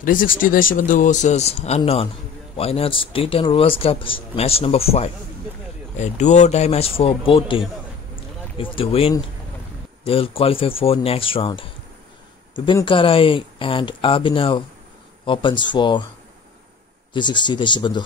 Three sixty Deshabandhu versus Unknown. Why not T10 Reverse Cup match number five? A do or die match for both teams. If they win, they will qualify for next round. Vipin Karai and Abhinav opens for 360 Deshabandhu.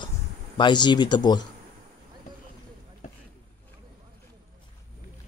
Baiji with the ball.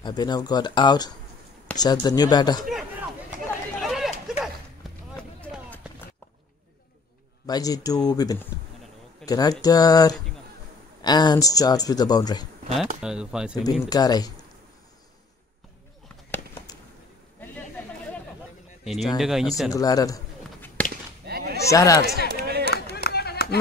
Abhinav got out. Shot the new batter. Baiji to Bipin. Connector and starts with the boundary. Bipin uh, Karai. ഇനിയുണ്ട് A കഴിഞ്ഞിട്ടാണ് single added. Sharat.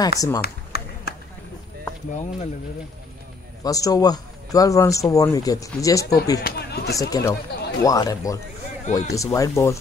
Maximum. First over, 12 runs for one wicket. Vijesh Popi with the second out. What a ball. Oh, it is a wide ball.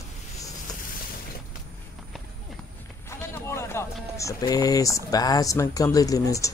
Extra pace. Batsman completely missed.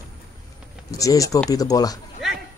Vijesh Popi the bowler.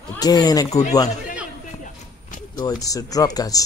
Again a good one. Though it's a drop catch.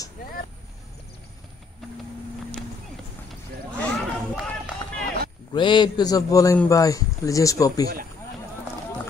Great piece of bowling by Lijesh Poppy.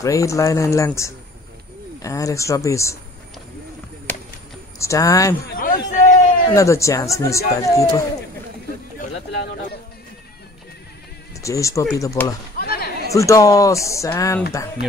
Great line and length. And extra piece. It's time. Another chance missed by the keeper. Lijesh Poppy the bowler. Full toss and bang.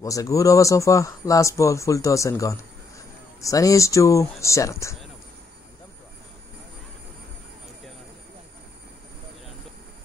Was a good over so far. Last ball, full toss and gone. Sanish to Sharath.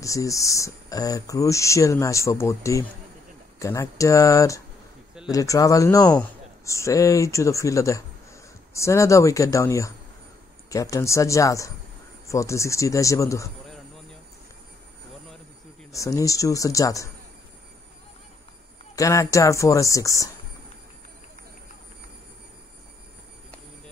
This is a crucial match for both team. Connected. Will it travel? No. Straight to the fielder there. It's another wicket down here. Captain Sajjad for 360 Deshabandhu. Sanish to Sajjad. Connected for a 6.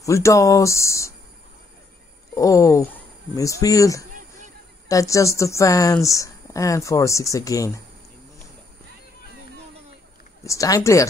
Full toss. Oh, misfield. Touches the fans and for a 6 again. It's time cleared.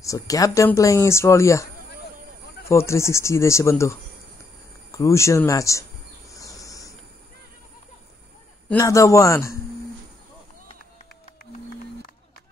So captain playing his role here for 360 Deshabandhu. Crucial match. Another one.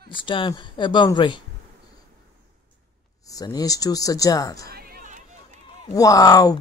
This time a boundary. Sanish to Sajjad. Wow,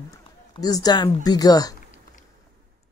this time bigger.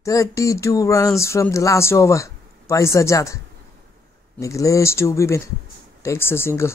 32 runs from the last over by Sajjad. Nikhilesh to takes a single.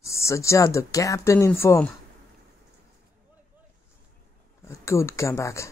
Sajjad, the captain in form. A good comeback.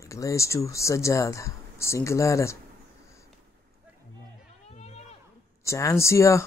Nikhilesh to Sajjad. Single adder. Chance here.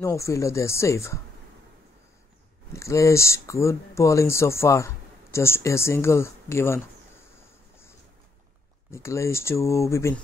No fielder there, safe. Nikhilesh, good bowling so far. Just a single given. Nikhilesh to Bipin.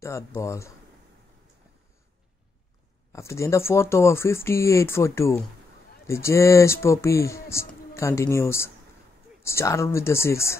That ball. After the end of fourth over, 58 for 2. The Lijesh Poppy continues. Started with the six.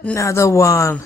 Another one.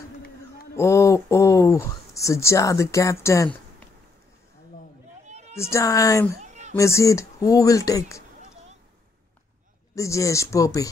Oh, oh. Sajjad, the captain. This time, miss hit. Who will take? Lijesh Poppy.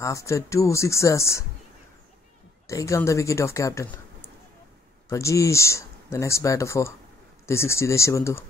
After two sixes, taken the wicket of captain. Prajesh, the next batter for 360 Deshabandhu.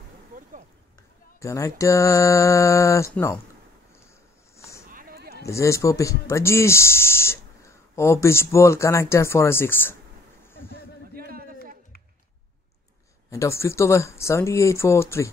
Connector. No. Lijesh Poppy. Prajesh. Oh, pitch ball connected for a six. End of fifth over, 78 for 3.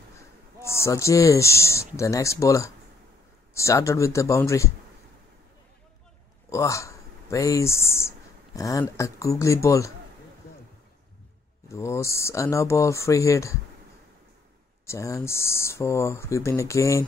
Sajesh, the next bowler, started with the boundary. Wow, pace and a googly ball. It was a no ball free hit. Chance for Vipin again.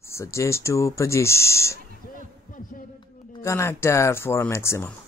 Suggest to Prajesh. Connector for a maximum.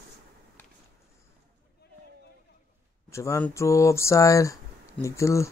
Driven pro offside. Nickel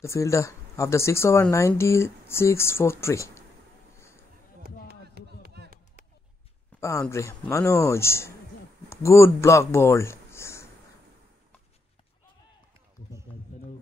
the fielder uh, after 6 over 96 for 3. Boundary. Manoj. Good block ball.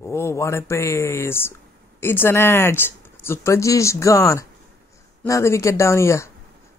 Oh, what a pace. It's an edge. So Prajesh gone. Now Another wicket down here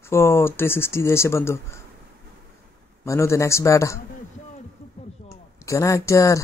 for 360 Deshabandhu. Manu, the next batter. Connected.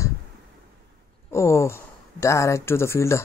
Oh, direct to the fielder.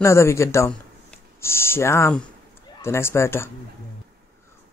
Another wicket down. Sham, the next batter.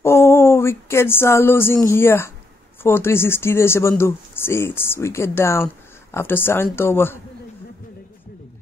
Oh, wickets are losing here for 360 Deshabandhu. Six wicket down after seventh over.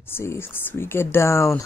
Six wicket down.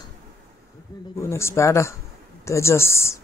Who next batter? Tejas.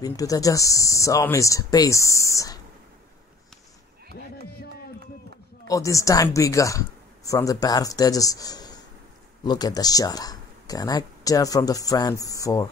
Into Tejas. Oh, missed. Pace. Oh, this time bigger from the bat of Tejas. Look at the shot. Connector from the front for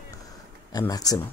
a maximum.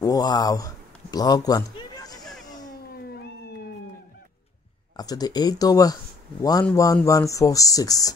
Wow, block one. After the eighth over, 1 1 1 4 6.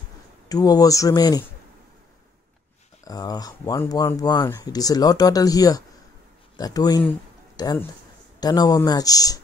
Two overs remaining. Uh, 1 1 1. It is a low total here. That two in 10, 10 over match.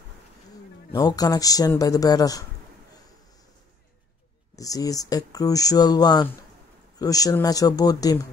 No connection by the batter. This is a crucial one. Crucial match for both team.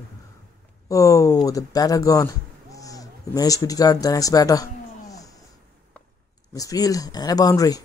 Oh, the batter gone. Umesh Kutikar, the next batter. Misfield and a boundary.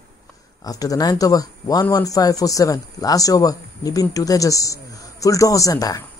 After the ninth over, 11547. Last over, Nibin to Tejas. Full toss and bang.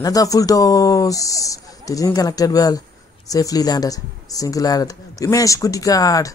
Another full toss. They Didn't connected well. Safely landed. Single added. Umesh Kutikar.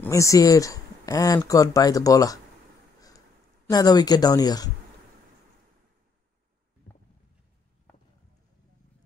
Miss it and caught by the bowler. Another wicket down here.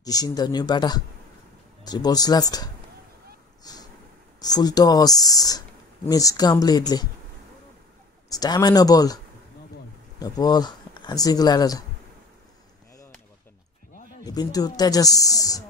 Jishin the new batter. Three balls left. Full toss. Missed completely. Stamina ball. No ball and single added. Into Tejas.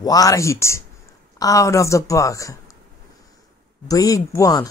What a hit. Out of the park. Big one.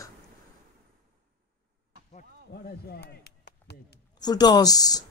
Full toss.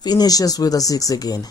Finishes with a 6 again.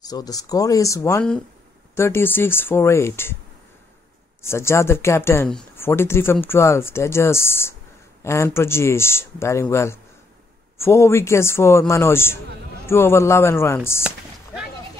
So the score is 136 for 8. Sajjad the captain, 43 from 12. Tejas and Prajesh batting well. 4 wickets for Manoj, 2 over 11 runs.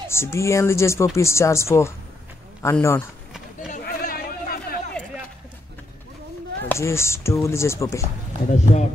CB and Lijesh Poppy starts for unknown. Rajesh to Lijesh Poppy. And a shot.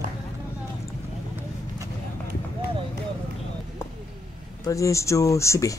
Rajesh to CB.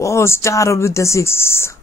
Oh, started with the six.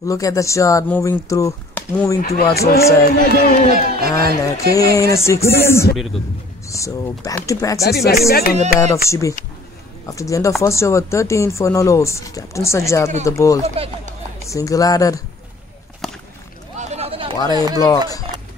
Look at the shot moving through, moving towards oh, outside. And again a six. So back to back success from the bat of Shibi. After the end of first over, 13 for no loss. Captain Sajjad with the ball. Single added. What a block.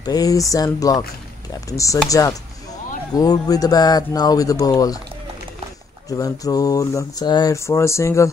Pace and block. Captain Sajjad. Good with the bat, now with the ball. Driven through long side for a single.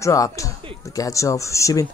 Dropped. The catch of Shibin.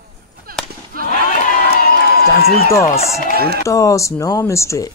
Time full toss. Full toss, no mistake.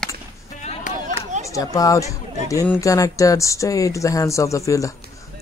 Step out. It in connected straight to the hands of the fielder.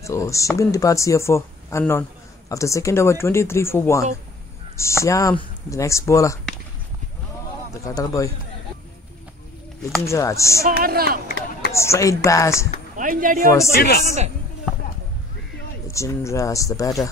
So Shibin departs here for unknown. After second over 23 for 1. Shyam, the next bowler. The cutter boy. Legend Raj. Straight bat for six. Legend Raj, the batter.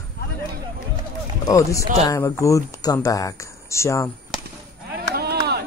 Oh, this time a good comeback. Shyam.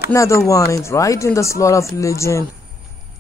Another one is right in the slot of Legend.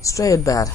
Straight bat.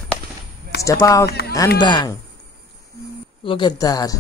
Step out and bang. Look at that.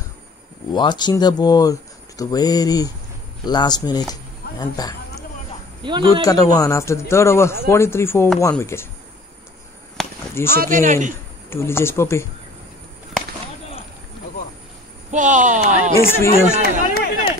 Watching the ball to the very last minute and bang. Good cutter one after the third over 43 for one wicket. This again to Lijesh Poppy. Misfield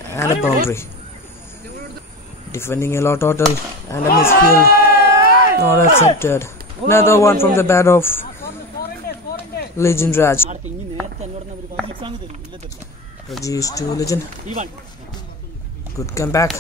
and a boundary. Defending a lot total and a misfield. Not accepted. Another one from the bat of Legend Raj. Rajesh to Legend. Good comeback.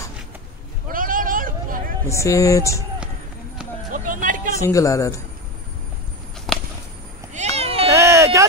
Miss it. Single added.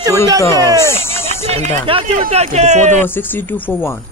Full toss. And done. To over 62 for 1.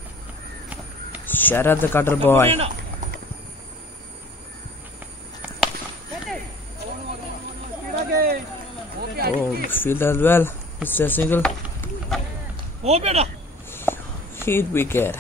Shut the cutter boy. Oh, field as well. Mr. Single. Oh, better. Hit wicket.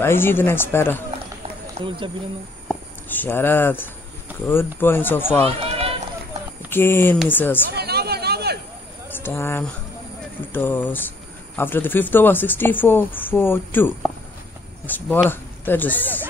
Baiji the next batter. Sharad. Good bowling so far. Again misses. This time. Toss. After the fifth over, 64 for 2. Next baller. Tejas.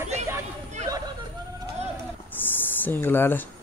Single added.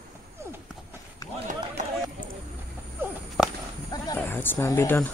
Batsman done.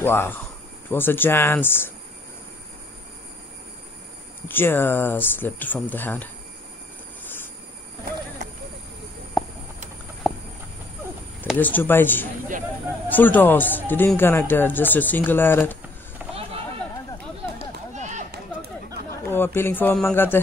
Wow. It was a chance. Just slipped from the hand. Just to Baiji. Full toss. Didn't connect. Just a single added. Oh, appealing for Mangate.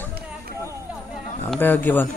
Umpire given.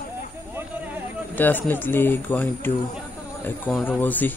Definitely going to a controversy.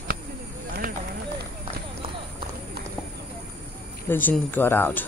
Legend got out.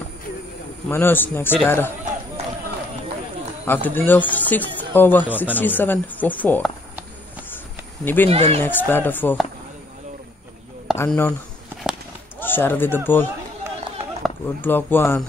Manos next batter. After the sixth over 67 for 4. Nibin the next batter for unknown. Shadow with the ball. Good block one.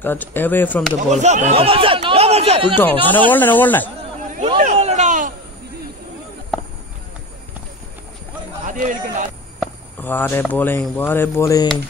Cut away from the ball. Full toss. What a bowling, what a bowling.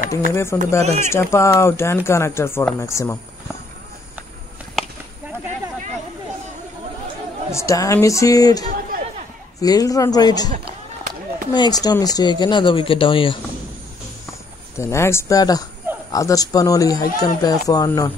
Cutting away from the batter. Step out and connected for a maximum. This time is hit. Field run rate. Makes no mistake. Another wicket down here. The next batter. Adarsh Panoli. can play for unknown.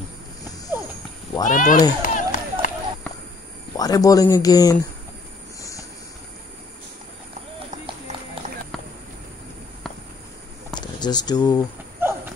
What a bowling. What a bowling again. Just do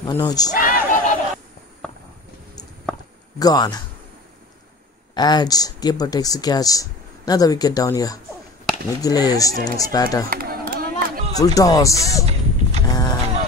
Manoj. Gone. Edge. Keeper takes the catch. Another wicket down here. Nikhilesh, the next batter. Full toss. And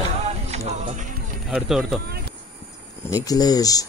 Nikhilesh.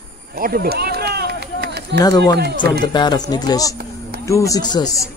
Another one from the bat of Nikhilesh. Two sixes.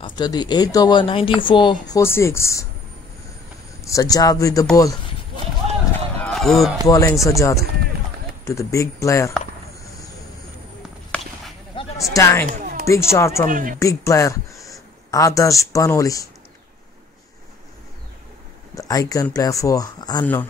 After the 8th over, 94 for 6. Sajjad with the ball. Good bowling, Sajjad. To the big player. It's time. Big shot from big player. Adarsh Panoli. The icon player for unknown.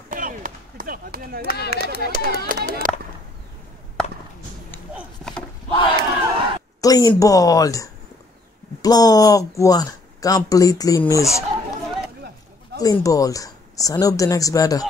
Clean balled. Block one. Completely missed. Clean balled. Sanup the next batter.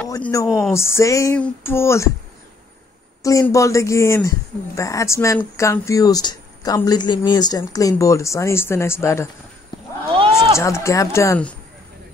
Oh no, same ball. Clean ball again. Batsman confused. Completely missed and clean ball. Sunny is the next batter. Sajad captain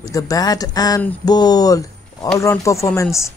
with the bat and ball. All round performance.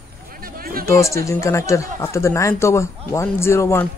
Full toss didn't connected after the ninth over 101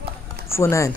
for 9.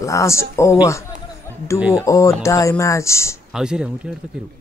Last over. Do or die match. അത് ശരിയാ നൂറ്റി അടുത്തൊക്കെ വരും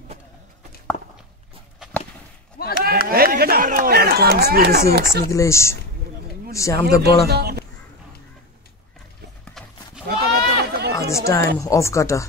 Comes with the six, Nikilesh. Sham the bowler. Ah, this time off cutter.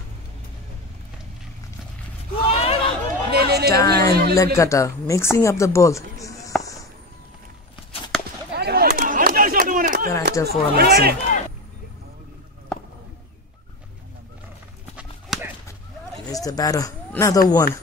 Time leg cutter. Mixing up the ball. Connected for a maximum. The batter. Another one.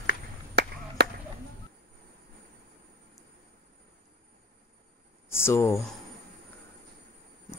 So,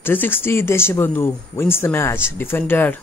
360 Deshabandhu wins the match, defended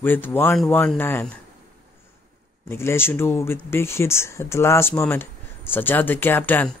with 119. Nikhilesh Undu with big hits at the last moment. Sajad the captain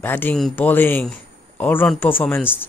batting, bowling, all round performance,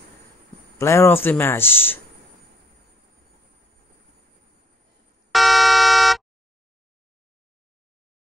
player of the match.